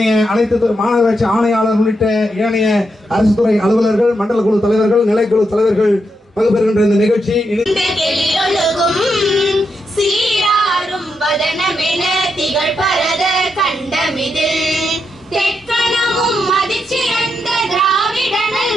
அனைத்து மாநகராட்சி ஆணையாளர் உள்ளிட்ட ஏனைய அரசு துறை அலுவலர்கள் மண்டல குழு தலைவர்கள் நிலைக்குழு தலைவர்கள் பங்குபெறுகின்ற இந்த நிகழ்ச்சி சீராரும் வதனமென திகழ் பரத கண்டமிதில். தெக்கணமும் மதிச்சிறந்த திராவிடனல்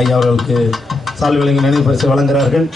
ஐயா அவர்களுக்கு சால்வை வழங்கி நினைவு பரிசு வழங்குகிறார்கள்.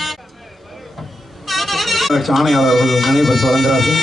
மாநகராட்சி ஆணையாளர் அவர்கள் நினைவு பரிசு வழங்குகிறார்கள்.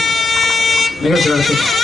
நிகழ்ச்சி நடத்தி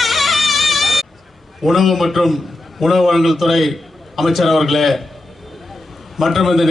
உணவு மற்றும் உணவு வழங்கல் துறை அமைச்சர் அவர்களே மற்றும் இந்த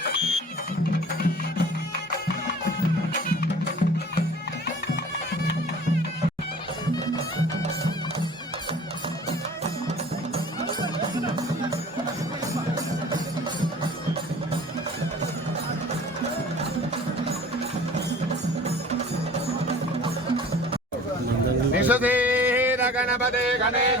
நிக- गणपते गणेश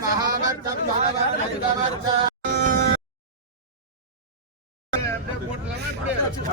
महामर्तम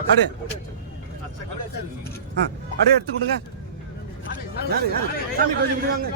அடே ஆ அடே எடுத்து கொடுங்க யாரு யாரு சாமி கொஞ்சம் இப்படி வாங்க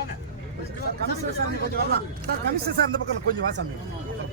கமிஷனர் சாமி கொஞ்சம் வரலாம் சார் கமிஷனர் சார் இந்த பக்கம் கொஞ்சம் வா சாமி நல்லா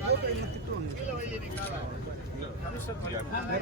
வாங்க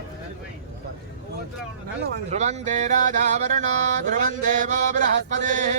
ध्रुवन्दे राजावरुणो ध्रुवन् देवो बृहस्पतेः।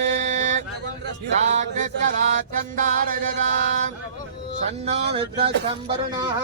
सन्नो विद्रष्टं वरुणः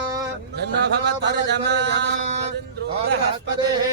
बृहस्पतेः।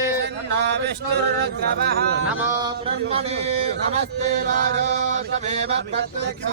नमो ब्रह्मणे नमस्ते वारोमेव प्रत्यक्षमेव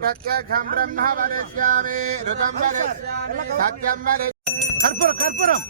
प्रत्यक्षं ब्रह्म वरिष्यामि ऋतं वरिष्यामि अच्छा। सत्यं वरि कर्पूरं कर्पूरम्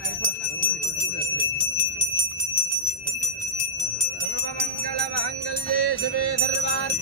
கொஞ்சம்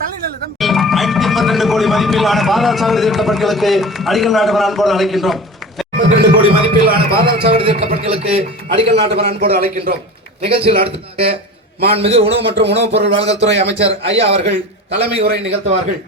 தள்ளி நில்லு தம்பி ஐநூத்தி பன்னிரண்டு கோடி மதிப்பிலான பாதாள சாவடி திட்ட பணிகளுக்கு அடிக்கல் நாட்டுவர் அன்போடு அழைக்கின்றோம். பன்னிரண்டு கோடி மதிப்பிலான பாதாள சாவடி திட்ட பணிகளுக்கு அடிக்கல் நாட்டுவர் அன்போடு அழைக்கின்றோம். நிகழ்ச்சியில் அடுத்ததாக மாண்புமிகு உணவு மற்றும் உணவுப் பொருள் வழங்கல் துறை அமைச்சர் ஐயா அவர்கள் தலைமை உரை நிகழ்த்துவார்கள்.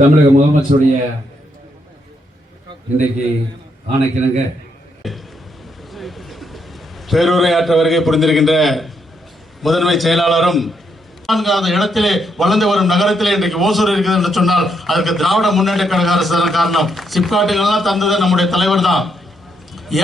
தமிழக முதலமைச்சருடைய இன்றைக்கு ஆணைக்கிணங்க. பேருரையாற்ற வருகை புரிந்திருக்கின்ற முதன்மை செயலாளரும் அந்த இடத்திலே வளர்ந்து வரும் நகரத்திலே இன்றைக்கு ஓசூர் இருக்குது என்று சொன்னால் அதற்கு திராவிட முன்னேற்ற கழக அரசு தான் காரணம். சிப்காட்டுகள்லாம் தந்தது நம்முடைய தலைவர் தான்.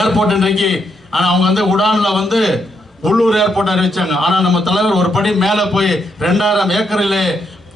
ஏர்போர்ட் இன்றைக்கு ஆனால் அவங்க வந்து உடான்ல வந்து உள்ளூர் ஏர்போர்ட் அறிவிச்சாங்க. ஆனால் நம்ம தலைவர் ஒரு படி மேலே போய் ரெண்டாயிரம் ஏக்கரிலே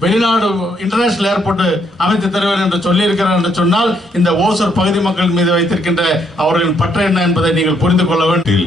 வெளிநாடு இன்டர்நேஷனல் ஏர்போர்ட் அமைத்து தருவார் என்று சொல்லியிருக்கிறார் என்று சொன்னால் இந்த ஓசூர் பகுதி மக்கள் மீது வைத்திருக்கின்ற அவர்களின் பற்று என்ன என்பதை நீங்கள் புரிந்து கொள்ள வேண்டும். நாட்டில்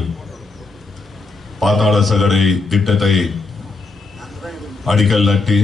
பாதாள சகடை திட்டத்தை அடிக்கல் நட்டி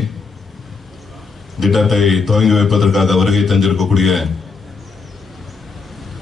திட்டத்தை துவங்கி வைப்பதற்காக வருகை தந்திருக்கக்கூடிய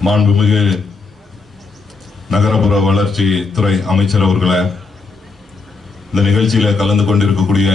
மாண்புமிகு நகரப்புற வளர்ச்சி துறை அமைச்சர் அவர்களை இந்த நிகழ்ச்சியில கலந்து கொண்டிருக்கக்கூடிய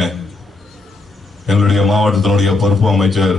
எங்களுடைய மாவட்டத்தினுடைய பொறுப்பு அமைச்சர்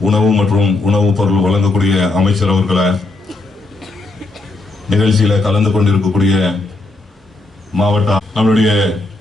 உணவு மற்றும் உணவுப் பொருள் வழங்கக்கூடிய அமைச்சர் அவர்களை நிகழ்ச்சியில கலந்து கொண்டிருக்கக்கூடிய மாவட்ட நம்மளுடைய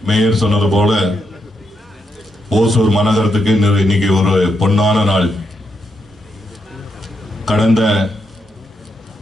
மேயர் சொன்னது போல ஓசூர் மாநகரத்துக்கு இன்னைக்கு ஒரு பொன்னான நாள். கடந்த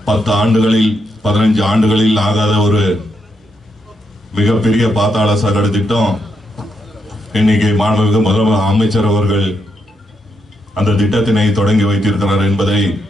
பத்து ஆண்டுகளில் பதினஞ்சு ஆண்டுகளில் ஆகாத ஒரு மிகப்பெரிய பாத்தாள சாக்கடை திட்டம். இன்னைக்கு மாண்புமிகு முதல்வர் அமைச்சர் அவர்கள் அந்த திட்டத்தினை தொடங்கி வைத்திருக்கிறார் என்பதை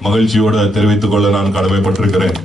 மகிழ்ச்சியோடு தெரிவித்துக் கொள்ள நான் கடமைப்பட்டிருக்கிறேன்.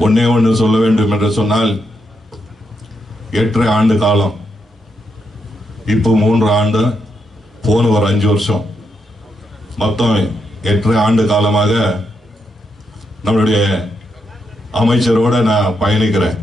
ஒன்னே ஒன்று சொல்ல வேண்டும் என்று சொன்னால் எட்டு ஆண்டு காலம் இப்போ மூன்று ஆண்டு போன ஒரு அஞ்சு வருஷம். மொத்தம் எட்டு ஆண்டு காலமாக நம்மளுடைய அமைச்சரோட நான் பயணிக்கிறேன்.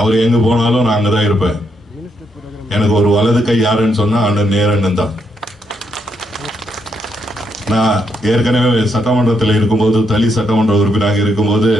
அவர் எங்கே போனாலும் நான் அங்கே தான் இருப்பேன். எனக்கு ஒரு வலது கை யாருன்னு சொன்னால் அண்ணன் நேரண்ணன் தான். நான் ஏற்கனவே சட்டமன்றத்தில் இருக்கும்போது தளி சட்டமன்ற உறுப்பினராக இருக்கும்போது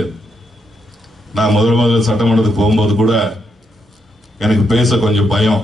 நான் முதல் முதல்ல சட்டமன்றத்துக்கு போகும்போது கூட எனக்கு பேச கொஞ்சம் பயம்.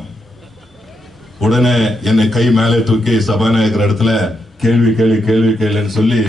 உடனே என்னை கை மேலே தூக்கி சபாநாயகர் இடத்துல கேள்வி கேள்வி கேள்வி கேள்வின்னு சொல்லி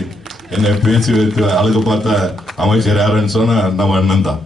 என்னை பேசி வைத்து அழகு பார்த்த அமைச்சர் யாருன்னு சொன்ன நம்ம அண்ணன் தான்.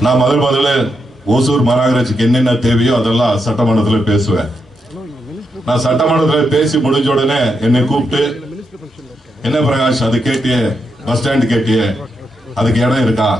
நான் முதல் முதல்ல ஓசூர் மாநகராட்சிக்கு என்னென்ன தேவையோ அதெல்லாம் சட்டமன்றத்தில் பேசுவேன். நான் சட்டமன்றத்தில் பேசி முடிஞ்ச உடனே என்னை கூப்பிட்டு என்ன பிரகாஷ் அது கேட்டியே பஸ் ஸ்டாண்ட் கேட்டியே அதுக்கு இடம் இருக்கா?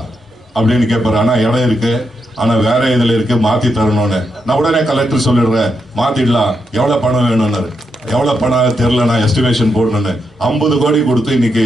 அப்படின்னு கேட்பாரு ஆனால் இடம் இருக்குது ஆனா வேற இதுல இருக்கு மாத்தி தரணும்னு. நான் உடனே கலெக்டர் சொல்லிடுறேன் மாத்திடலாம். எவ்வளவு பணம் வேணும்னாரு எவ்வளவு பணம் தெரியல நான் எஸ்டிமேஷன் போடணும்னு. ஐம்பது கோடி கொடுத்து இன்னைக்கு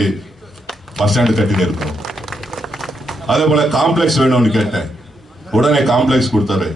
பஸ் ஸ்டாண்டு கட்டிட்டு இருக்கோம். அதே போல காம்ப்ளெக்ஸ் வேணும்னு கேட்டேன். உடனே காம்ப்ளெக்ஸ் கொடுத்தாரு.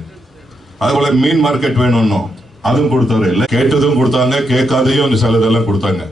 அதே போல மீன் மார்க்கெட் வேணும்னு. அதுவும் கொடுத்தாரு. இல்லை கேட்டதும் கொடுத்தாங்க கேட்காதையும் சிலதெல்லாம் கொடுத்தாங்க.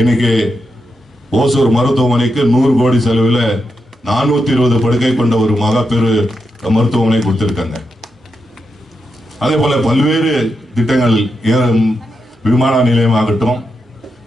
இன்னைக்கு ஓசூர் மருத்துவமனைக்கு நூறு கோடி செலவில் நானூத்தி இருபது படுக்கை கொண்ட ஒரு மகப்பேறு மருத்துவமனை கொடுத்திருக்காங்க. அதே போல பல்வேறு திட்டங்கள் விமான நிலையமாகட்டும்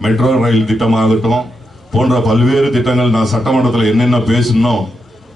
மெட்ரோ ரயில் திட்டமாகட்டும் போன்ற பல்வேறு திட்டங்கள் நான் சட்டமன்றத்தில் என்னென்ன பேசணும்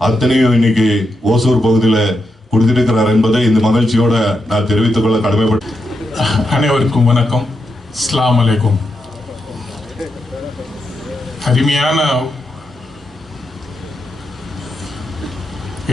அத்தனையும் இன்னைக்கு ஓசூர் பகுதியில் கொடுத்திருக்கிறார் என்பதை இந்த மகிழ்ச்சியோட நான் தெரிவித்துக் கொள்ள கடமைப்பட்டு அனைவருக்கும் வணக்கம். அஸ்ஸலாமு அலைக்கும். அருமையான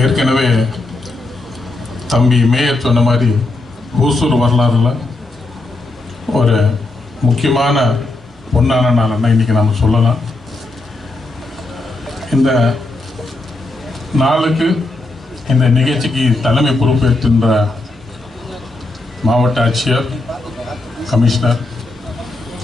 ஏற்கனவே தம்பி மேயர் சொன்ன மாதிரி ஊசூர் வரலாறுல ஒரு முக்கியமான பொன்னான நாள்னா இன்றைக்கி நம்ம சொல்லலாம். இந்த நாளுக்கு இந்த நிகழ்ச்சிக்கு தலைமை பொறுப்பேற்கின்ற மாவட்ட ஆட்சியர் கமிஷனர்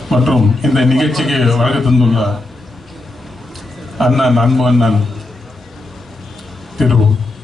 மற்றும் இந்த நிகழ்ச்சிக்கு வருகை தந்துள்ள அண்ணன் அன்பு அண்ணன் திரு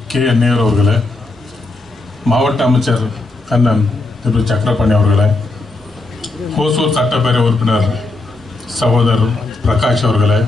கே என் நேரு அவர்களே மாவட்ட அமைச்சர் கண்ணன் திரு சக்கரபாணி அவர்களை ஹோசூர் சட்டப்பேரவை உறுப்பினர் சகோதரர் பிரகாஷ் அவர்களை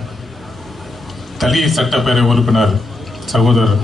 தளி சட்டப்பேரவை உறுப்பினர் சகோதரர்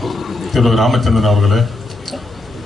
திரு ராமச்சந்திரன் அவர்களே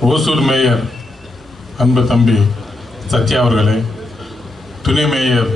ஓசூர் மேயர் அன்பு தம்பி சத்யா அவர்களே துணை மேயர்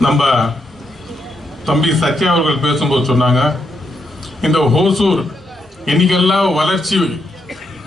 நம்ம தம்பி சத்யா அவர்கள் பேசும்போது சொன்னாங்க இந்த ஹோசூர் இன்னைக்கெல்லாம் வளர்ச்சி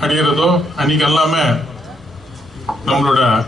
அடைகிறதோ அன்னைக்கு எல்லாமே நம்மளோட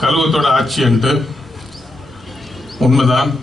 கழுவத்தோட ஆட்சின்ட்டு உண்மைதான்.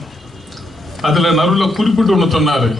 அதில் நடுவில் குறிப்பிட்டு ஒன்று சொன்னார்.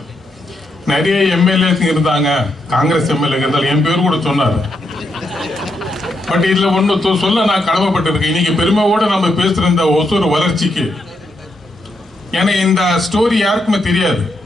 நிறைய எம்எல்ஏஸ் இருந்தாங்க. காங்கிரஸ் எம்எல்ஏ இருந்தாலும் என் பேர் கூட சொன்னார். பட் இதில் ஒன்று தொ- சொல்ல நான் கடமைப்பட்டிருக்கேன். இன்னைக்கு பெருமையோடு நம்ம பேசுகிற இந்த ஒசூர் வளர்ச்சிக்கு. ஏன்னா இந்த ஸ்டோரி யாருக்குமே தெரியாது.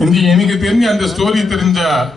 இந்த எனக்கு தெரிஞ்ச அந்த ஸ்டோரி தெரிஞ்ச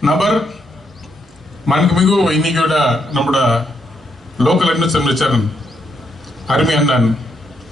நபர் மண்மிகு இன்னைக்கோட நம்மளோட லோக்கல் அட்மினிஸ்ட்ரேஷன் அருமை அண்ணன்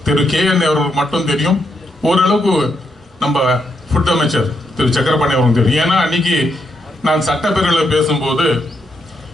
திரு கே என் அவர்கள் மட்டும் தெரியும். ஓரளவுக்கு நம்ம ஃபுட் அமைச்சர் திரு சக்கரபாணி அவர்களும் தெரியும். ஏன்னா அன்னைக்கு நான் சட்டப்பேரவையில் பேசும்போது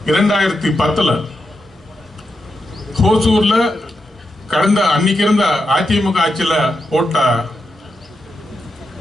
இரண்டாயிரத்தி பத்தில் ஹோசூரில் கடந்த அன்னைக்கு இருந்த அதிமுக ஆட்சியில் போட்ட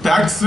டாக்ஸ்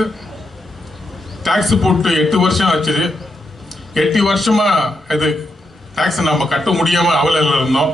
டேக்ஸ் போட்டு எட்டு வருஷம் ஆச்சு. எட்டு வருஷமா இது டாக்ஸ் நம்ம கட்ட முடியாம அவலையில் இருந்தோம்.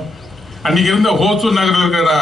அன்னைக்கு இருந்த ஹோசூர் நகரில் இருக்கிற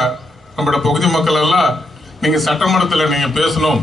நம்மளோட பகுதி மக்கள் எல்லாம் நீங்க சட்டமன்றத்தில் நீங்க பேசணும்.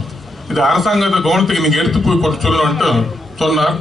இது அரசாங்கத்தை கவனத்துக்கு நீங்க எடுத்து போய் கொண்டு சொல்லணும்ட்டு சொன்னார்.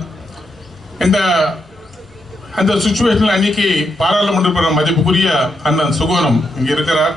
இந்த அந்த சுச்சுவேஷனில் அன்னைக்கு பாராளுமன்ற மதிப்புக்குரிய அண்ணன் சுகோனம் இங்கே இருக்கிறார்.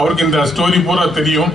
அவருக்கு இந்த ஸ்டோரி பூரா தெரியும்.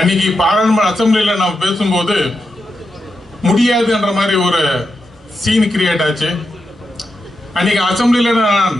அன்னைக்கு பாராளுமன்ற அசம்பிளியில் நாம் பேசும்போது முடியாதுன்ற மாதிரி ஒரு சீன் கிரியேட் ஆச்சு. அன்னைக்கு அசம்பிளில நான்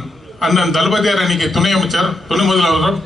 அண்ணன் தளபதியார் அன்னைக்கு துணை அமைச்சர் துணை முதல்வர்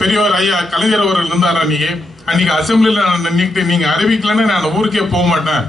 பெரியவர் ஐயா கலைஞர் அவர்கள் இருந்தார் அன்னைக்கு. அன்னைக்கு அசம்பிளியில் நான் இன்னைக்கு நீங்க அறிவிக்கலன்னு நான் ஊருக்கே போக மாட்டேன்.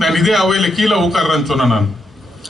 நான் இதே அவையில கீழே உட்கார்றேன்னு சொன்னேன் நான்.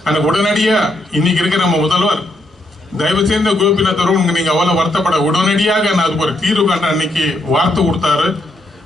அந்த உடனடியா இன்னைக்கு இருக்க நம்ம முதல்வர் தயவு செய்த கோபிநாத் உங்க நீங்க அவ்வளவு வருத்தப்பட உடனடியாக நான் அதுக்கு ஒரு தீர்வு கண்ட அன்னைக்கு வார்த்தை கொடுத்தாரு.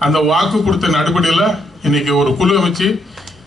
அந்த வாக்கு கொடுத்த அடிப்படையில் இன்னைக்கு ஒரு குழு அமைச்சு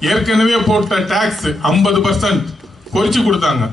ஏற்கனவே போட்ட டாக்ஸ் ஐம்பது பர்சன்ட் குறைச்சி கொடுத்தாங்க.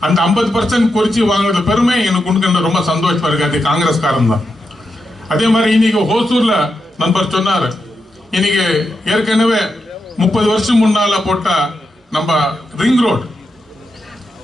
அந்த ஐம்பது பர்சன்ட் குறைச்சி வாங்கின பெருமை எனக்கு உண்டு. ரொம்ப சந்தோஷமா இருக்கு. அது காங்கிரஸ்காரன் தான். அதே மாதிரி இன்னைக்கு ஹோசூர்ல நண்பர் சொன்னார். இன்னைக்கு ஏற்கனவே முப்பது வருஷம் முன்னால போட்ட நம்ம ரிங் ரோடு.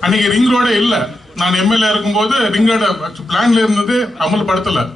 அன்னைக்கு ரிங் ரோடே இல்லை. நான் எம்எல்ஏ இருக்கும்போது ரிங் ரோட பிளான்ல இருந்தது அமல்படுத்தலை.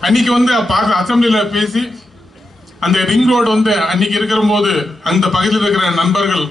அன்னைக்கு வந்து பார்க்க அசம்பிளில பேசி அந்த ரிங் ரோடு வந்து அன்னைக்கு இருக்கிற போது அந்த பகுதியில் இருக்கிற நண்பர்கள்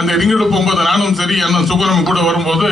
அந்த ரிங் ரோடு போகும்போது நானும் சரி அண்ணன் சுகரம் கூட வரும்போது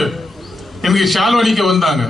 எனக்கு ஷால் அடிக்க வந்தாங்க.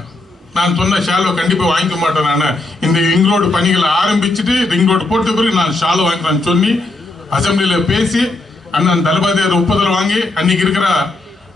நான் சொன்ன ஷால்வை கண்டிப்பாக வாங்கிக்க மாட்டேன் நான். இந்த ரிங் ரோடு பணிகளை ஆரம்பிச்சுட்டு ரிங் ரோடு போட்ட பிறகு நான் ஷாலோ வாங்கிக்கிறேன்னு சொல்லி அசம்பிளியில் பேசி அண்ணன் தளபதியார் ஒப்புதல் வாங்கி அன்னைக்கு இருக்கிற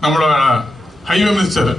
நம்மளோட ஹைவே மினிஸ்டர்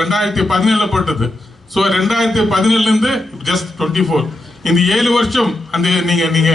ரெண்டாயிரத்தி பதினேழுல போட்டது. ஸோ ரெண்டாயிரத்தி பதினேழுலேருந்து ஜஸ்ட் டுவெண்ட்டி ஃபோர் இந்த ஏழு வருஷம் அந்த நீங்க நீங்க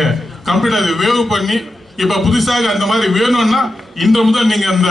கம்ப்ளீட் அதை வேவ் பண்ணி இப்ப புதுசாக அந்த மாதிரி வேணும்னா இன்று முதல் நீங்க அந்த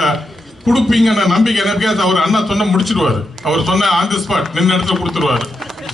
கொடுப்பீங்கன்ற நம்பிக்கை எனக்கு அவர் அண்ணா சொன்ன முடிச்சிடுவாரு. அவர் சொன்ன ஆன் தி ஸ்பாட் நின்று இடத்துல கொடுத்துருவாரு.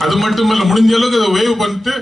அது மட்டும் இல்லை முடிஞ்ச அளவுக்கு அதை வேவ் பண்ணிட்டு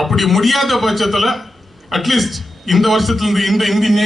அப்படி முடியாத பட்சத்தில் அட்லீஸ்ட் இந்த வருஷத்துலேருந்து இந்த இந்த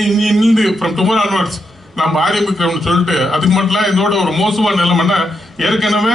இந்து ஃப்ரம் டுமாரோ ஆன்வர்ட்ஸ் நம்ம ஆரம்பிக்கிறோம்னு சொல்லிட்டு அதுக்கு மட்டும் இதோட ஒரு மோசமான நிலைமைன்னா ஏற்கனவே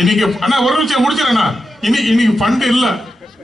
இன்னைக்கு அண்ணா ஒரு நிமிஷம் முடிச்சிடறேண்ணா இன்னைக்கு இன்னைக்கு ஃபண்ட் இல்லை.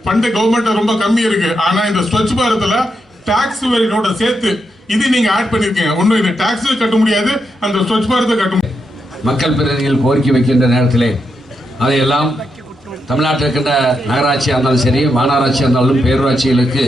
பண்டு கவர்மெண்ட் ரொம்ப கம்மி இருக்கு. ஆனா இந்த ஸ்வச் பாரத்ல டாக்ஸ் வரியோட சேர்த்து இது நீங்க ஆட் பண்ணிருக்கீங்க. ஒன்றும் இது டாக்ஸ் கட்ட முடியாது. அந்த ஸ்வச் பாரத்தை கட்ட மக்கள் பிரதிநிதிகள் கோரிக்கை வைக்கின்ற நேரத்திலே அதையெல்லாம் தமிழ்நாட்டில் இருக்கின்ற நகராட்சியாக இருந்தாலும் சரி மாநகராட்சியாக இருந்தாலும் பேரூராட்சிகளுக்கு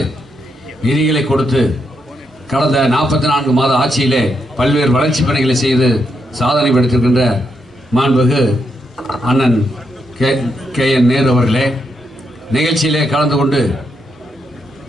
நிதிகளை கொடுத்து கடந்த நாற்பத்தி நான்கு மாத ஆட்சியிலே பல்வேறு வளர்ச்சி பணிகளை செய்து சாதனை படைத்திருக்கின்ற மாண்புகு அண்ணன் கே கே என் நேரு அவர்களே நிகழ்ச்சியிலே கலந்து கொண்டு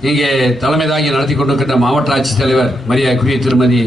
இங்கே தலைமை தாங்கி நடத்தி கொண்டிருக்கின்ற மாவட்ட ஆட்சித்தலைவர் மரியாதைக்குரிய திருமதி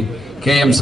கே எம்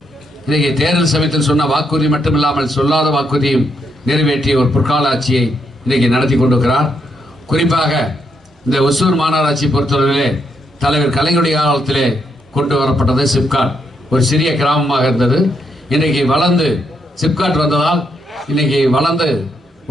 இன்றைக்கு தேர்தல் சமயத்தில் சொன்ன வாக்குறுதி மட்டுமில்லாமல் சொல்லாத வாக்குறுதியும் நிறைவேற்றிய ஒரு பொற்கால ஆட்சியை இன்றைக்கு நடத்தி கொண்டிருக்கிறார். குறிப்பாக இந்த ஒசூர் மாநகராட்சி பொறுத்தளவிலே தலைவர் கலைஞருடைய காலத்திலே கொண்டு வரப்பட்டது சிப்காட். ஒரு சிறிய கிராமமாக இருந்தது. இன்றைக்கு வளர்ந்து சிப்காட் வந்ததால் இன்றைக்கி வளர்ந்து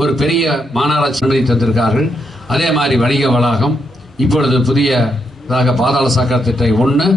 ஒரு பெரிய மாநகராட்சி தந்திருக்கார்கள் அதே மாதிரி வணிக வளாகம் இப்பொழுது புதியதாக பாதாள சாக்கர திட்டம் ஒன்று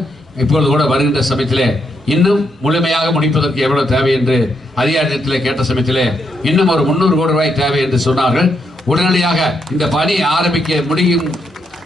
இப்பொழுது கூட வருகின்ற சமயத்திலே இன்னும் முழுமையாக முடிப்பதற்கு எவ்வளவு தேவை என்று அதிகாரத்தில் கேட்ட சமயத்திலே இன்னும் ஒரு முந்நூறு கோடி ரூபாய் தேவை என்று சொன்னார்கள். உடனடியாக இந்த பணி ஆரம்பிக்க முடியும்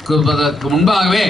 கொடுப்பதற்கு முன்பாகவே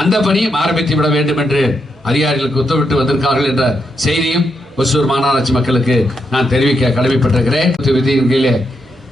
அந்த பணியும் ஆரம்பித்து விட வேண்டும் என்று அதிகாரிகளுக்கு உத்தரவிட்டு வந்திருக்கார்கள் என்ற செய்தியும் ஒசூர் மாநகராட்சி மக்களுக்கு நான் தெரிவிக்க கடமைப்பட்டிருக்கிறேன். விதியின் கீழே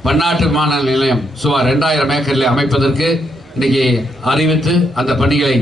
பன்னாட்டு விமான நிலையம் சுமார் ரெண்டாயிரம் ஏக்கரில் அமைப்பதற்கு இன்னைக்கு அறிவித்து அந்த பணிகளை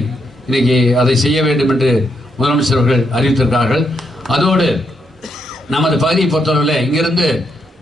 இன்னைக்கு அதை செய்ய வேண்டும் என்று முதலமைச்சர் அவர்கள் அறிவித்திருக்கிறார்கள். அதோடு நமது பகுதியை பொறுத்தளவில் இங்கிருந்து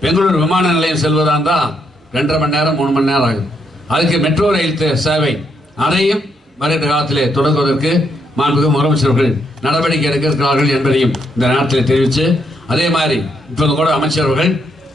பெங்களூர் விமான நிலையம் செல்வதா இருந்தால் ரெண்டரை மணி நேரம் மூணு மணி நேரம் ஆகும் அதுக்கு மெட்ரோ ரயில் சேவை அதையும் வருகிற காலத்திலே தொடங்குவதற்கு மாண்புமிகு முதலமைச்சர்கள் நடவடிக்கை எடுக்கிறார்கள் என்பதையும் இந்த நேரத்தில் தெரிவித்து அதே மாதிரி இப்போது கூட அமைச்சர்கள்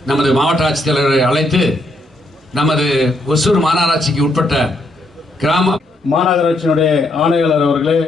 நமது மாவட்ட ஆட்சித்தலைவரை அழைத்து நமது ஒசூர் மாநகராட்சிக்கு உட்பட்ட கிராம மாநகராட்சியினுடைய ஆணையாளர் அவர்களே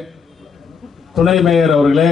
துணை மேயர் அவர்களே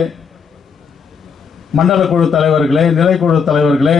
மண்டல குழு தலைவர்களே நிலைக்குழு தலைவர்களே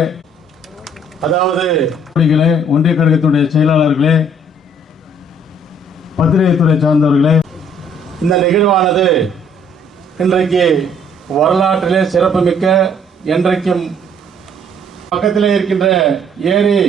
அதாவது ஒன்றிய கழகத்துடைய செயலாளர்களே பத்திரிகைத்துறை சார்ந்தவர்களே இந்த நிகழ்வானது இன்றைக்கு வரலாற்றிலே சிறப்புமிக்க என்றைக்கும் பக்கத்திலே இருக்கின்ற ஏரி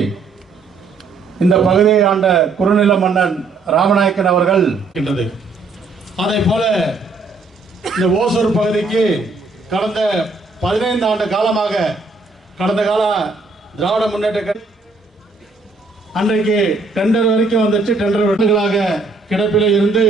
இந்த பகுதியை ஆண்ட குறுநில மன்னன் ராமநாயக்கன் அவர்கள் இருக்கின்றது. அதை போல இந்த ஓசூர் பகுதிக்கு கடந்த பதினைந்து ஆண்டு காலமாக கடந்த கால திராவிட முன்னேற்ற அன்றைக்கு டெண்டர் வரைக்கும் வந்துச்சு. டெண்டர் வருடங்களாக கிடப்பில் இருந்து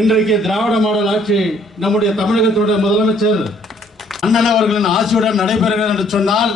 இன்றைக்கு திராவிட மாடல் ஆட்சி நம்முடைய தமிழகத்துடைய முதலமைச்சர் அண்ணன் அவர்களின் ஆட்சியுடன் நடைபெறுகிறது என்று சொன்னால்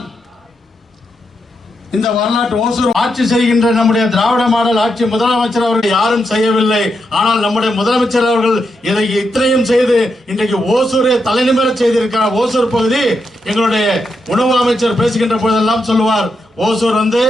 இந்த வரலாற்று ஓசூர் ஆட்சி செய்கின்ற நம்முடைய திராவிட மாடல் ஆட்சி முதலமைச்சர் அவர்கள் யாரும் செய்யவில்லை. ஆனால் நம்முடைய முதலமைச்சர் அவர்கள் இதை இத்தனையும் செய்து இன்றைக்கு ஓசூரை தலைநிமிர செய்திருக்கிறார். ஓசூர் பகுதி எங்களுடைய உணவு அமைச்சர் பேசுகின்ற போதெல்லாம் சொல்லுவார். ஓசூர் வந்து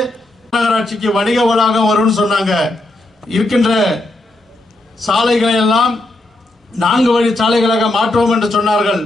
நகராட்சிக்கு வணிக வளாகம் வரும்னு சொன்னாங்க. இருக்கின்ற சாலைகளை எல்லாம் நான்கு வழி சாலைகளாக மாற்றுவோம் என்று சொன்னார்கள்.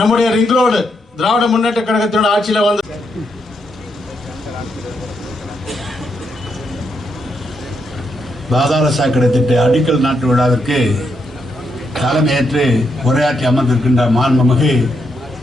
நம்முடைய ரிங் ரோடு திராவிட முன்னேற்ற கழகத்தினுடைய ஆட்சியில் வந்து பாதாள சாக்கடை திட்ட அடிக்கல் நாட்டு விழாவிற்கு தலைமையேற்று உரையாற்றி அமர்ந்திருக்கின்ற மாண்புமிகு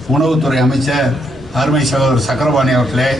உணவுத்துறை அமைச்சர் அருமை சகோதரர் சக்கரபாணி அவர்களே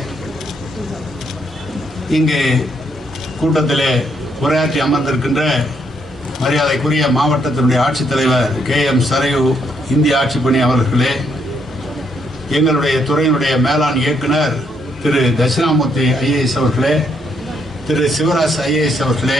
இங்கு கூட்டத்திலே உரையாற்றி அமர்ந்திருக்கின்ற மரியாதைக்குரிய மாவட்டத்தினுடைய ஆட்சித்தலைவர் கே எம் சரையு இந்திய ஆட்சிப்பணி அவர்களே எங்களுடைய துறையினுடைய மேலாண் இயக்குனர் திரு தட்சிணாமூர்த்தி ஐஏஎஸ் அவர்களே திரு சிவராஜ் ஐஏஎஸ் அவர்களே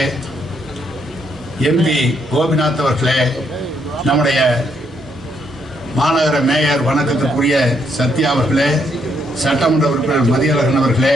எம்பி கோபிநாத் அவர்களே நம்முடைய மாநகர மேயர் வணக்கத்திற்குரிய சத்யா அவர்களே சட்டமன்ற உறுப்பினர் மதியழகன் அவர்களே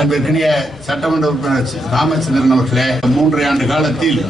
அன்பிற்கினிய சட்டமன்ற உறுப்பினர் ராமச்சந்திரன் அவர்களே மூன்றரை ஆண்டு காலத்தில்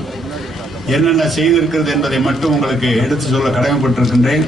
என்னென்ன செய்திருக்கிறது என்பதை மட்டும் உங்களுக்கு எடுத்து சொல்ல கடமைப்பட்டிருக்கின்றேன்.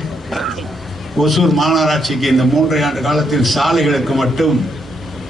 ஒசூர் மாநகராட்சிக்கு இந்த மூன்றரை ஆண்டு காலத்தில் சாலைகளுக்கு மட்டும்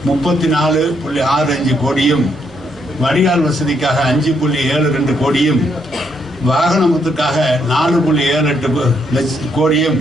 முப்பத்தி நாலு புள்ளி ஆறு அஞ்சு கோடியும் வடிகால் வசதிக்காக அஞ்சு புள்ளி ஏழு ரெண்டு கோடியும் வாகனத்துக்காக நாலு புள்ளி ஏழு எட்டு லட்ச- கோடியும்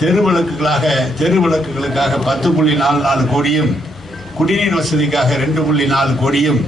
தெருவிளக்குகளாக தெருவிளக்குகளுக்காக பத்து புள்ளி நாலு நாலு கோடியும் குடிநீர் வசதிக்காக ரெண்டு புள்ளி நாலு கோடியும்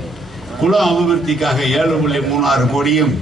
குளம் அபிவிருத்திக்காக ஏழு புள்ளி மூணு ஆறு கோடியும்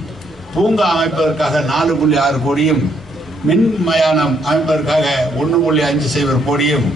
பூங்கா அமைப்பதற்காக நாலு புள்ளி ஆறு கோடியும் மின் மயானம் அமைப்பதற்காக ஒன்று புள்ளி அஞ்சு சைபர் கோடியும்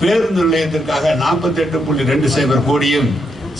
பேருந்து நிலையத்திற்காக நாற்பத்தெட்டு புள்ளி ரெண்டு சைபர் கோடியும்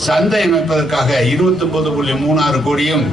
சந்தை அமைப்பதற்காக இருபத்தி ஒன்பது புள்ளி மூணாறு கோடியும்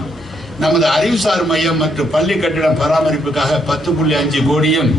நமது அறிவுசார் மையம் மற்றும் பள்ளி கட்டிடம் பராமரிப்புக்காக பத்து புள்ளி அஞ்சு கோடியும்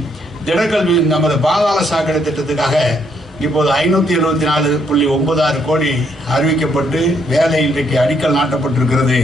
திடக்கல்வி நமது பாதாள சாக்கடை திட்டத்துக்காக இப்போது ஐநூற்றி எழுபத்தி நாலு புள்ளி ஒன்பதாறு கோடி அறிவிக்கப்பட்டு வேலை இன்றைக்கு அடிக்கல் நாட்டப்பட்டிருக்கிறது.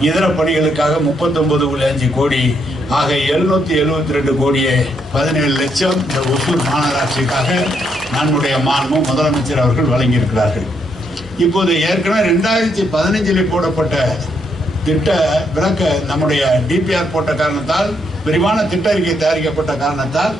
இதர பணிகளுக்காக முப்பத்தொன்பது புள்ளி அஞ்சு கோடி ஆக எழுநூத்தி எழுபத்தி ரெண்டு கோடியே பதினேழு லட்சம் இந்த ஒசூர் மாநகராட்சிக்காக நம்முடைய மாண்பு முதலமைச்சர் அவர்கள் வழங்கியிருக்கிறார்கள். இப்போது ஏற்கனவே ரெண்டாயிரத்தி பதினஞ்சில் போடப்பட்ட திட்ட விளக்க நம்முடைய டிபிஆர் போட்ட காரணத்தால் விரிவான திட்ட அறிக்கை தயாரிக்கப்பட்ட காரணத்தால்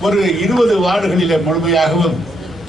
ஒரு இருபது வார்டுகளிலே முழுமையாகவும்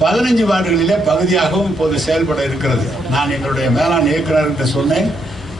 பதினஞ்சு வார்டுகளிலே பகுதியாகவும் இப்போது செயல்பட இருக்கிறது. நான் எங்களுடைய மேலாண் இயக்குநர்கிட்ட சொன்னேன்.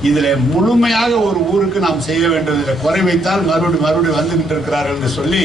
இதில் முழுமையாக ஒரு ஊருக்கு நாம் செய்ய வேண்டும். குறை வைத்தால் மறுபடியும் மறுபடியும் வந்துகிட்டு இருக்கிறார்கள் என்று சொல்லி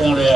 என்னுடைய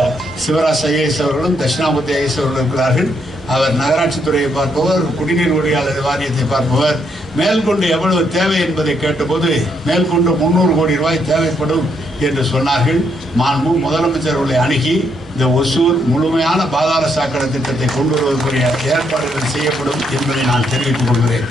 சிவராஜ் ஐஏஎஸ் அவர்களும் தட்சிணாமூர்த்தி ஐஏஎஸ் அவர்களும் இருக்கிறார்கள். அவர் நகராட்சி துறையை பார்ப்பவர் குடிநீர் வடிகால் வாரியத்தை பார்ப்பவர். மேற்கொண்டு எவ்வளவு தேவை என்பதை கேட்டபோது மேற்கொண்டு முந்நூறு கோடி ரூபாய் தேவைப்படும் என்று சொன்னார்கள். மாண்பு முதலமைச்சர் அணுகி இந்த ஒசூர் முழுமையான பாதாள சாக்கடை திட்டத்தை கொண்டு வருவதற்குரிய ஏற்பாடுகள் செய்யப்படும் என்பதை நான் தெரிவித்துக் கொள்கிறேன்.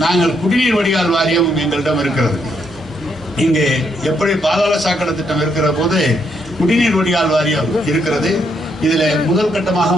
நாங்கள் குடிநீர் வடிகால் வாரியம் எங்களிடம் இருக்கிறது. இங்கே எப்படி பாதாள சாக்கடை திட்டம் இருக்கிற போது குடிநீர் வடிகால் வாரியம் இருக்கிறது. இதுல முதல் கட்டமாக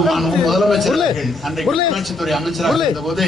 முதலமைச்சர் அன்றைக்கு உள்ளாட்சித்துறை அமைச்சராக இருந்தபோது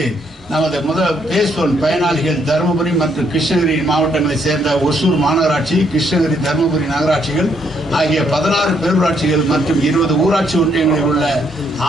நமது முதல் பேஸ் ஒன் பயனாளிகள் தருமபுரி மற்றும் கிருஷ்ணகிரி மாவட்டங்களைச் சேர்ந்த ஒசூர் மாநகராட்சி கிருஷ்ணகிரி தருமபுரி நகராட்சிகள் ஆகிய பதினாறு பேரூராட்சிகள் மற்றும் இருபது ஊராட்சி ஒன்றியங்களில் உள்ள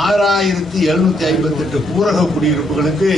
ஆறாயிரத்தி எழுநூத்தி ஐம்பத்தி எட்டு ஊரக குடியிருப்புகளுக்கு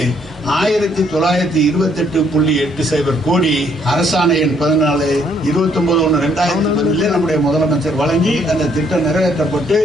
ஆயிரத்தி தொள்ளாயிரத்தி இருபத்தெட்டு புள்ளி எட்டு சைபர் கோடி அரசாணை எண் பதினாலு இருபத்தொன்பது ஒன்று ரெண்டாயிரத்தி பதினிலே நம்முடைய முதலமைச்சர் வழங்கி அந்த திட்டம் நிறைவேற்றப்பட்டு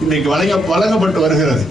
இன்றைக்கு வழங்க வழங்கப்பட்டு வருகிறது.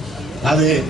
அது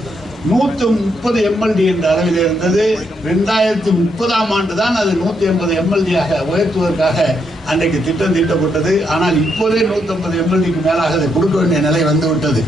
நூற்று முப்பது எம்எல்டி என்ற அளவில் இருந்தது. ரெண்டாயிரத்தி முப்பதாம் ஆண்டு தான் அது நூற்றி எண்பது எம்எல்டியாக உயர்த்துவதற்காக அன்றைக்கு திட்டம் தீட்டப்பட்டது. ஆனால் இப்போதே நூற்றம்பது எம்எல்டிக்கு மேலாக அதை கொடுக்க வேண்டிய நிலை வந்துவிட்டது.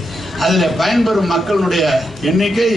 அதில் பயன்பெறும் மக்களுடைய எண்ணிக்கை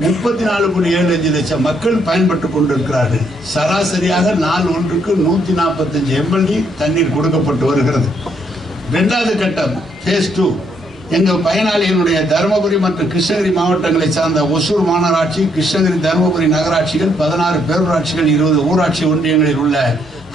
முப்பத்தி நாலு புள்ளி ஏழு அஞ்சு லட்சம் மக்கள் பயன்பட்டு கொண்டிருக்கிறார்கள். சராசரியாக நாள் ஒன்றுக்கு நூற்றி நாற்பத்தஞ்சு எம்எல்டி தண்ணீர் கொடுக்கப்பட்டு வருகிறது. ரெண்டாவது கட்டம் ஃபேஸ் டூ எங்கள் பயனாளிகளுடைய தருமபுரி மற்றும் கிருஷ்ணகிரி மாவட்டங்களை சார்ந்த ஒசூர் மாநகராட்சி கிருஷ்ணகிரி தருமபுரி நகராட்சிகள் பதினாறு பேரூராட்சிகள் இருபது ஊராட்சி ஒன்றியங்களில் உள்ள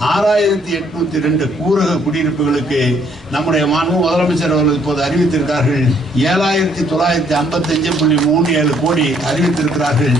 ஆறாயிரத்தி எட்நூத்தி ரெண்டு ஊரக குடியிருப்புகளுக்கு நம்முடைய மாண்பு முதலமைச்சர் அவர்கள் இப்போது அறிவித்திருக்கிறார்கள். ஏழாயிரத்தி தொள்ளாயிரத்தி ஐம்பத்தஞ்சு புள்ளி மூணு ஏழு கோடி அறிவித்திருக்கிறார்கள்.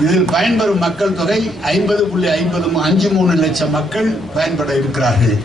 இதில் பயன்பெறும் மக்கள் தொகை ஐம்பது புள்ளி ஐம்பது அஞ்சு மூணு லட்சம் மக்கள் பயன்பட இருக்கிறார்கள்.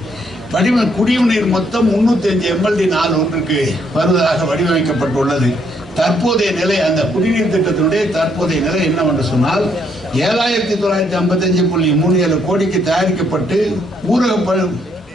வடிவ குடிநீர் மொத்தம் முன்னூத்தி அஞ்சு எம்எல்டி நாள் ஒன்றுக்கு வருவதாக வடிவமைக்கப்பட்டுள்ளது. தற்போதைய நிலை அந்த குடிநீர் திட்டத்தினுடைய தற்போதைய நிலை என்னவென்று சொன்னால் ஏழாயிரத்தி தொள்ளாயிரத்தி ஐம்பத்தஞ்சு புள்ளி மூணு ஏழு கோடிக்கு தயாரிக்கப்பட்டு ஊரக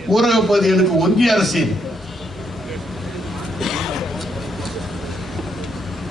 ஊரக பகுதிகளுக்கு ஒன்றிய அரசின்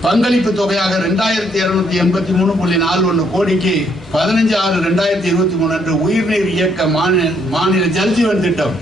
பங்களிப்பு தொகையாக ரெண்டாயிரத்தி இருநூத்தி எண்பத்தி மூணு புள்ளி நாலு ஒன்று கோடிக்கு பதினஞ்சு ஆறு ரெண்டாயிரத்தி இருபத்தி மூணு அன்று உயிர்நீர் இயக்க மாநில மாநில ஜல்ஜீவன் திட்டம்.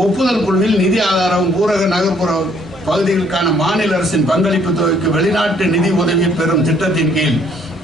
ஒப்புதல் குழுவில் நிதி ஆதாரம் ஊரக நகர்ப்புற பகுதிகளுக்கான மாநில அரசின் பங்களிப்பு தொகைக்கு வெளிநாட்டு நிதி உதவி பெறும் திட்டத்தின் கீழ்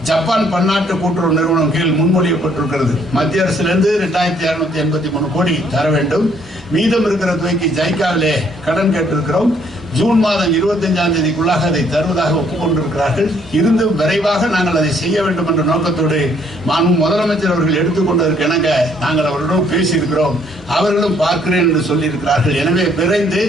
ஜப்பான் பன்னாட்டு கூட்டுறவு நிறுவனம் கீழ் முன்மொழியப்பட்டிருக்கிறது. மத்திய அரசிலிருந்து ரெண்டாயிரத்தி இருநூத்தி எண்பத்தி மூணு கோடி தர வேண்டும். மீதம் இருக்கிற தொகைக்கு ஜைக்காவிலே கடன் கேட்டிருக்கிறோம். ஜூன் மாதம் இருபத்தஞ்சாம் தேதிக்குள்ளாக அதை தருவதாக ஒப்புக்கொண்டிருக்கிறார்கள். இருந்தும் விரைவாக நாங்கள் அதை செய்ய வேண்டும் என்ற நோக்கத்தோடு மாண்பு முதலமைச்சர் அவர்கள் எடுத்துக்கொண்டதற்கு இணங்க நாங்கள் அவரிடம் பேசியிருக்கிறோம். அவர்களும் பார்க்கிறேன் என்று சொல்லியிருக்கிறார்கள். எனவே விரைந்து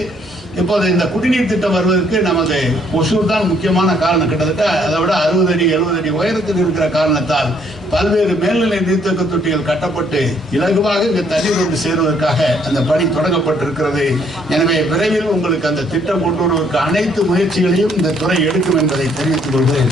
இப்போது இந்த குடிநீர் திட்டம் வருவதற்கு நமது ஒசூர் தான் முக்கியமான காரணம். கிட்டத்தட்ட அதை விட அறுபது அடி எழுபது அடி உயரத்தில் இருக்கிற காரணத்தால் பல்வேறு மேல்நிலை நீர்த்தக்க தொட்டிகள் கட்டப்பட்டு இலகுவாக இங்கு தண்ணீர் வந்து சேருவதற்காக அந்த பணி தொடங்கப்பட்டிருக்கிறது. எனவே விரைவில் உங்களுக்கு அந்த திட்டம் கொண்டு வருவதற்கு அனைத்து முயற்சிகளையும் இந்த துறை எடுக்கும் என்பதை தெரிவித்துக் கொள்கிறேன்.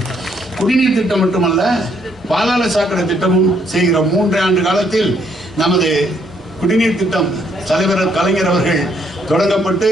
குடிநீர் திட்டம் மட்டுமல்ல பாதாள சாக்கடை திட்டமும் செய்கிற மூன்று ஆண்டு காலத்தில் நமது குடிநீர் திட்டம் தலைவர் கலைஞர் அவர்கள் தொடங்கப்பட்டு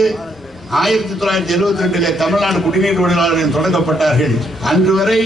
ஆயிரத்தி தொள்ளாயிரத்தி எழுபத்தி ரெண்டிலே தமிழ்நாடு குடிநீர் தொழிலாளர்கள் தொடங்கப்பட்டார்கள். அன்று வரை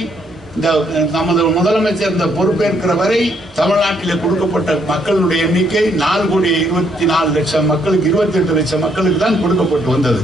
இந்த நமது முதலமைச்சர் இந்த பொறுப்பேற்கிற வரை தமிழ்நாட்டில் கொடுக்கப்பட்ட மக்களுடைய எண்ணிக்கை நாலு கோடி இருபத்தி நாலு லட்சம் மக்களுக்கு இருபத்தி எட்டு லட்சம் மக்களுக்கு தான் கொடுக்கப்பட்டு வந்தது.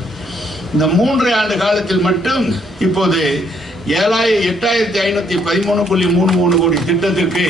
இந்த மூன்று ஆண்டு காலத்தில் மட்டும் இப்போது ஏழாயிரம் எட்டாயிரத்தி ஐநூற்றி பதிமூணு புள்ளி மூணு மூணு கோடி திட்டத்திற்கு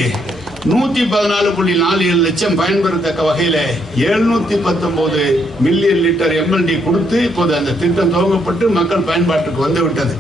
நூத்தி பதினாலு புள்ளி நாலு ஏழு லட்சம் பயன்பெறத்தக்க வகையில எழுநூத்தி பத்தொன்பது மில்லியன் லிட்டர் எம்எல்டி கொடுத்து இப்போது அந்த திட்டம் துவங்கப்பட்டு மக்கள் பயன்பாட்டுக்கு வந்து விட்டது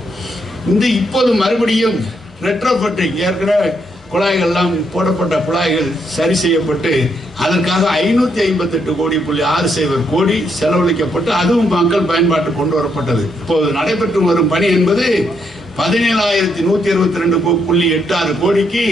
இந்த இப்போது மறுபடியும் ரெட்ரோஃபட்டிங் ஏற்கனவே குழாய்கள்லாம் போடப்பட்ட குழாய்கள் சரி செய்யப்பட்டு அதற்காக ஐநூத்தி ஐம்பத்தெட்டு கோடி புள்ளி ஆறு சைபர் கோடி செலவழிக்கப்பட்டு அதுவும் மக்கள் பயன்பாட்டுக்கு கொண்டு வரப்பட்டது. இப்போது நடைபெற்று வரும் பணி என்பது பதினேழாயிரத்தி நூத்தி இருபத்தி ரெண்டு புள்ளி எட்டு ஆறு கோடிக்கு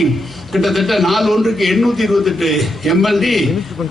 கிட்டத்தட்ட நாள் ஒன்றுக்கு எண்ணூத்தி இருபத்தெட்டு எம்எல்டி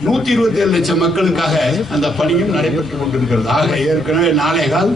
நூத்தி இருபத்தி ஏழு லட்சம் மக்களுக்காக அந்த பணியும் நடைபெற்றுக் கொண்டிருக்கிறது. ஆக ஏற்கனவே நாளை கால்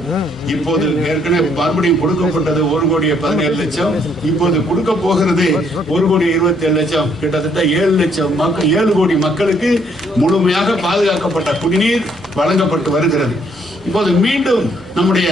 இப்போது ஏற்கனவே மறுபடியும் கொடுக்கப்பட்டது ஒரு கோடியே பதினேழு லட்சம். இப்போது கொடுக்க போகிறது ஒரு கோடி இருபத்தி ஏழு லட்சம். கிட்டத்தட்ட ஏழு லட்சம் மக்கள் ஏழு கோடி மக்களுக்கு முழுமையாக பாதுகாக்கப்பட்ட குடிநீர் வழங்கப்பட்டு வருகிறது. இப்போது மீண்டும் நம்முடைய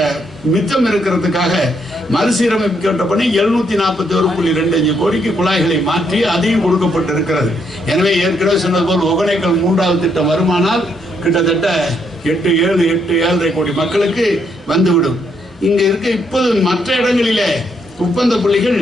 மிச்சம் இருக்கிறதுக்காக மறுசீரமைக்கப்பட்ட பணி எழுநூத்தி நாற்பத்தி ஒரு புள்ளி ரெண்டு அஞ்சு கோடிக்கு குழாய்களை மாற்றி அதையும் கொடுக்கப்பட்டு இருக்கிறது எனவே ஏற்கனவே சொன்னது போல் ஒகனைக்கல் மூன்றாவது திட்டம் வருமானால் கிட்டத்தட்ட எட்டு ஏழு எட்டு ஏழரை கோடி மக்களுக்கு வந்துவிடும். இங்கே இருக்க இப்போது மற்ற இடங்களிலே ஒப்பந்த புள்ளிகள்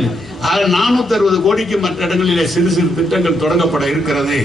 நானூத்தி அறுபது கோடிக்கு மற்ற இடங்களிலே சிறு சிறு திட்டங்கள் தொடங்கப்பட இருக்கிறது.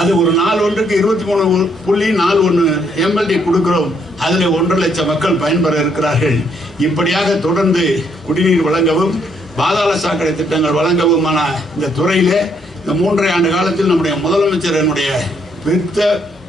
அது ஒரு நாள் ஒன்றுக்கு இருபத்தி மூணு புள்ளி நாலு ஒன்று எம்எல்டி கொடுக்கிறோம். அதில் ஒன்றரை லட்சம் மக்கள் பயன்பெற இருக்கிறார்கள். இப்படியாக தொடர்ந்து குடிநீர் வழங்கவும் பாதாள சாக்கடை திட்டங்கள் வழங்கவுமான இந்த துறையிலே இந்த மூன்றரை ஆண்டு காலத்தில் நம்முடைய முதலமைச்சர் என்னுடைய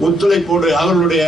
ஒத்துழைப்போடு அவர்களுடைய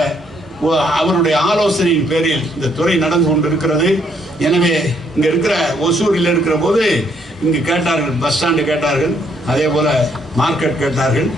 அவருடைய ஆலோசனையின் பேரில் இந்த துறை நடந்து கொண்டிருக்கிறது. எனவே இங்கே இருக்கிற ஒசூரில் இருக்கிற போது இங்கு கேட்டார்கள் பஸ் ஸ்டாண்டு கேட்டார்கள் அதே போல மார்க்கெட் கேட்டார்கள்.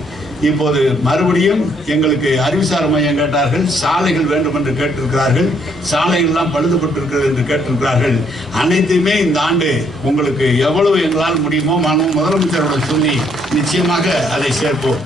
இப்போது மறுபடியும் எங்களுக்கு அறிவுசார மையம் கேட்டார்கள் சாலைகள் வேண்டும் என்று கேட்டிருக்கிறார்கள் சாலைகள் எல்லாம் பழுதுபட்டிருக்கிறது என்று கேட்டிருக்கிறார்கள். அனைத்தையுமே இந்த ஆண்டு உங்களுக்கு எவ்வளவு எங்களால் முடியுமோ மாண்பு முதலமைச்சரோட சொல்லி நிச்சயமாக அதை சேர்ப்போம்.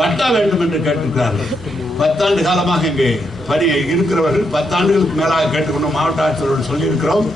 பட்டா வேண்டும் என்று கேட்டிருக்கிறார்கள். பத்தாண்டு காலமாக இங்கு பணி இருக்கிறவர்கள் பத்தாண்டுகளுக்கு மேலாக கேட்டுக்கொண்டு மாவட்ட ஆட்சியரோடு சொல்லியிருக்கிறோம்.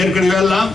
ஏற்கனவே எல்லாம்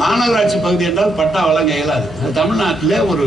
மாநகராட்சி பகுதி என்றால் பட்டா வழங்க இயலாது. தமிழ்நாட்டில் ஒரு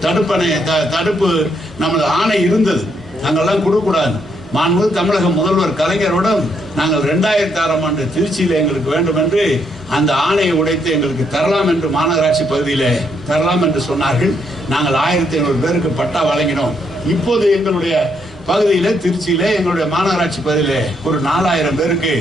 தடுப்பணை த- தடுப்பு நமது ஆணை இருந்தது. நாங்கள்லாம் கொடுக்கக்கூடாது. மாண்பு தமிழக முதல்வர் கலைஞரோடும் நாங்கள் ரெண்டாயிரத்தி ஆறாம் ஆண்டு திருச்சியில் எங்களுக்கு வேண்டும் என்று அந்த ஆணையை உடைத்து எங்களுக்கு தரலாம் என்று மாநகராட்சி பகுதியில் தரலாம் என்று சொன்னார்கள். நாங்கள் ஆயிரத்தி ஐநூறு பேருக்கு பட்டா வழங்கினோம். இப்போது எங்களுடைய பகுதியில் திருச்சியில எங்களுடைய மாநகராட்சி பகுதியில் ஒரு நாலாயிரம் பேருக்கு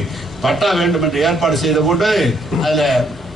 பட்டா வேண்டும் என்று ஏற்பாடு செய்த போட்டு அதுல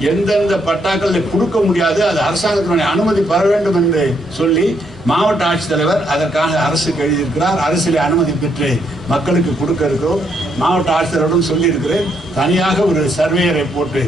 எந்தெந்த பட்டாக்கள் கொடுக்க முடியாது அது அரசாங்கத்தினுடைய அனுமதி பெற வேண்டும் என்று சொல்லி மாவட்ட ஆட்சித்தலைவர் அதற்காக அரசுக்கு எழுதியிருக்கிறார். அரசியல் அனுமதி பெற்று மக்களுக்கு கொடுக்க இருக்கிறோம் மாவட்ட ஆட்சித்தலைவரிடம் சொல்லியிருக்கிறேன். தனியாக ஒரு சர்வேயரை போட்டு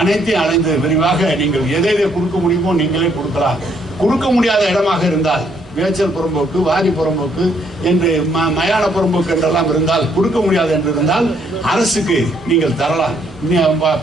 அனைத்தையும் அலைந்து விரிவாக நீங்கள் எதை எதை கொடுக்க முடியுமோ நீங்களே கொடுக்கலாம். கொடுக்க முடியாத இடமாக இருந்தால் மேய்ச்சல் புறம்போக்கு வாரி புறம்போக்கு என்று ம- மயான புறம்போக்கு என்றெல்லாம் இருந்தால் கொடுக்க முடியாது என்று இருந்தால் அரசுக்கு நீங்கள் தரலாம்.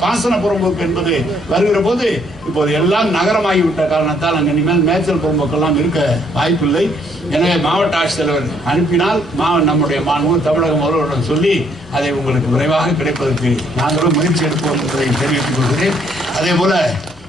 பாசன புறம்போக்கு என்பது வருகிற போது இப்போது எல்லாம் நகரமாகிவிட்ட காரணத்தால் அங்கே இனிமேல் மேய்ச்சல் புறம்போக்கெல்லாம் இருக்க வாய்ப்பில்லை. எனவே மாவட்ட ஆட்சித்தலைவர் அனுப்பினால் மா நம்முடைய மாணவர் தமிழக முதல்வரிடம் சொல்லி அதை உங்களுக்கு விரைவாக கிடைப்பதற்கு நாங்களும் முயற்சி எடுப்போம் என்பதை தெரிவித்துக் கொள்கிறேன். அதே போல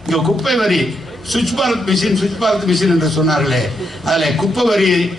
இந்த குப்பை வரி சுவிட்ச் பாரத் மிஷின் சுவிட்ச் பாரத் மிஷின் என்று சொன்னார்களே. அதில் குப்பை வரி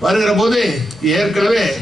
வருகிற போது ஏற்கனவே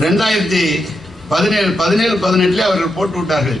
ரெண்டாயிரத்தி பதினேழு பதினேழு பதினெட்டுல அவர்கள் போட்டு விட்டார்கள்.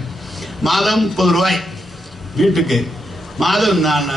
மாதம் முப்பது ரூபாய் வீட்டுக்கு. மாதம் நான்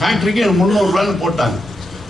ஃபேக்ட்ரிக்கு முந்நூறுரூவான்னு போட்டாங்க.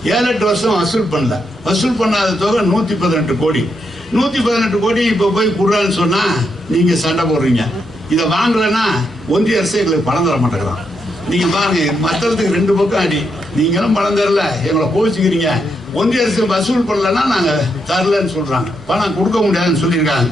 ஏழு எட்டு வருஷம் வசூல் பண்ணல. வசூல் பண்ணாத தொகை நூற்றி பதினெட்டு கோடி. நூற்றி பதினெட்டு கோடி இப்போ போய் கொடுறான்னு சொன்னால் நீங்கள் சண்டை போடுறீங்க. இதை வாங்கலைன்னா ஒன்றிய அரசு எங்களுக்கு பணம் தர மாட்டேங்கிறான். நீங்க பாருங்க மத்தளத்துக்கு ரெண்டு பக்கம் அடி. நீங்களும் பணம் தரல எங்களை கோச்சிக்கிறீங்க ஒன்றிய அரசு வசூல் பண்ணலன்னா நாங்க தரலன்னு சொல்றாங்க. பணம் கொடுக்க முடியாதுன்னு சொல்லியிருக்காங்க.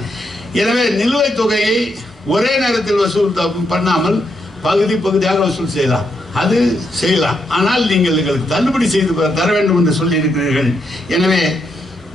எனவே நிலுவைத் தொகையை ஒரே நேரத்தில் வசூல் த- பண்ணாமல் பகுதி பகுதியாக வசூல் செய்யலாம். அது செய்யலாம். ஆனால் நீங்கள் எங்களுக்கு தள்ளுபடி செய்து தர வேண்டும் என்று சொல்லியிருக்கிறீர்கள். எனவே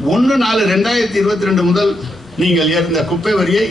ஒன்று நாலு ரெண்டாயிரத்தி இருபத்தி ரெண்டு முதல் நீங்கள் ஏற்ற குப்பை வரியை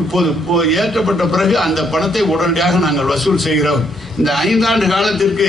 இப்போது ஏற்றப்பட்ட பிறகு அந்த பணத்தை உடனடியாக நாங்கள் வசூல் செய்கிறோம். இந்த ஐந்தாண்டு காலத்திற்கு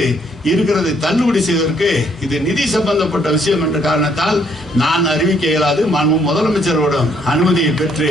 இருக்கிறதை தள்ளுபடி செய்வதற்கு இது நிதி சம்பந்தப்பட்ட விஷயம் என்ற காரணத்தால் நான் அறிவிக்க இயலாது. மாண்பு முதலமைச்சரோடும் அனுமதியை பெற்று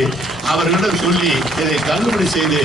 அவர்களிடம் சொல்லி இதை தள்ளுபடி செய்து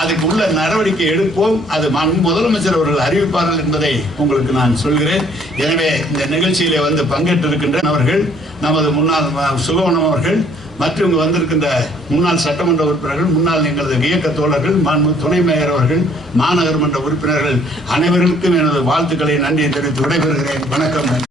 அதுக்கு உள்ள நடவடிக்கை எடுப்போம். அது மாண்பு முதலமைச்சர் அவர்கள் அறிவிப்பார்கள் என்பதை உங்களுக்கு நான் சொல்கிறேன். எனவே இந்த நிகழ்ச்சியிலே வந்து பங்கேற்றிருக்கின்ற அவர்கள் நமது முன்னாள் சுகவனம் அவர்கள் மற்றும் இங்கு வந்திருக்கின்ற முன்னாள் சட்டமன்ற உறுப்பினர்கள் முன்னாள் எங்களது இயக்க தோழர்கள் துணை மேயர் அவர்கள் மாநகர் மன்ற உறுப்பினர்கள் அனைவருக்கும் எனது வாழ்த்துக்களை நன்றியை தெரிவித்து விடைபெறுகிறேன். வணக்கம்.